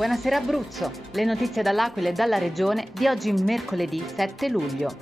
Buonasera Abruzzo, le notizie dall'Aquila e dalla Regione di oggi mercoledì 7 luglio.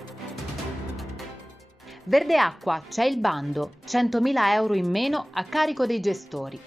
Verde Acqua, c'è il bando, 100.000 euro in meno a carico dei gestori.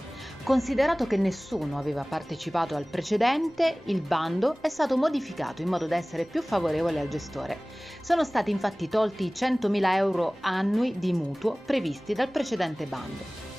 Considerato che nessuno aveva partecipato al precedente, il bando è stato modificato in modo da essere più favorevole al gestore. Sono stati infatti tolti i 100.000 euro annui di mutuo previsti dal precedente bando.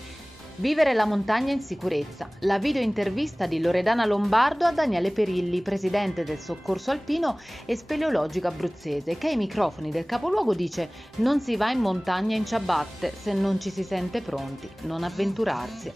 Vivere la montagna in sicurezza. La videointervista di Loredana Lombardo a Daniele Perilli, presidente del Soccorso Alpino e speleologico abruzzese, che ai microfoni del capoluogo dice non si va in montagna in ciabatte se non ci si sente pronti, non avventurarsi.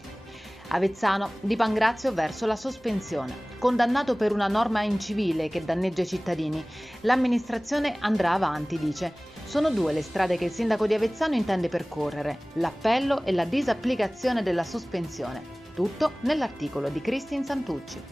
Avezzano di Pangrazio verso la sospensione. Condannato per una norma incivile che danneggia i cittadini, l'amministrazione andrà avanti, dice. Sono due le strade che il sindaco di Avezzano intende percorrere, l'appello e la disapplicazione della sospensione. Tutto nell'articolo di Cristin Santucci.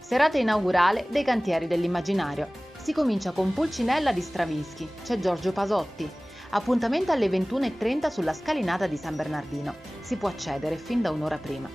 Serata inaugurale dei cantieri dell'immaginario. Si comincia con Pulcinella di Stravinsky, c'è Giorgio Pasotti, Appuntamento alle 21.30 sulla scalinata di San Bernardino. Si può accedere fin da un'ora prima.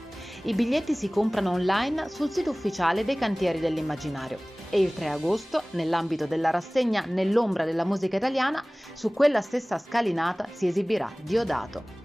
I biglietti si comprano online sul sito ufficiale dei Cantieri dell'Immaginario. E il 3 agosto, nell'ambito della rassegna Nell'ombra della musica italiana, su quella stessa scalinata si esibirà Diodato.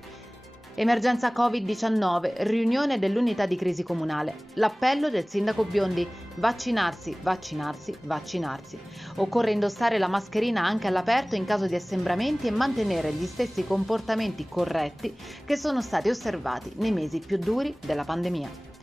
Emergenza Covid-19, riunione dell'unità di crisi comunale. L'appello del sindaco Biondi, vaccinarsi, vaccinarsi, vaccinarsi. Occorre indossare la mascherina anche all'aperto in caso di assembramenti e mantenere gli stessi comportamenti corretti che sono stati osservati nei mesi più duri della pandemia.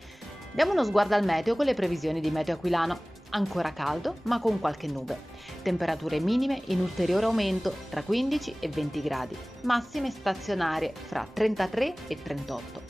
Diamo uno sguardo al meteo con le previsioni di Meteo Aquilano ancora caldo ma con qualche nube. Temperature minime in ulteriore aumento tra 15 e 20 gradi, massime stazionarie fra 33 e 38.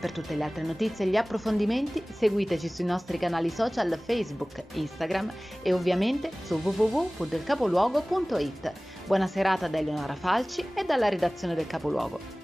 Per tutte le altre notizie e gli approfondimenti seguiteci sui nostri canali social Facebook, Instagram e ovviamente su www.delcapoluogo.it. Buona serata da Eleonora Falci e dalla redazione del Capoluogo.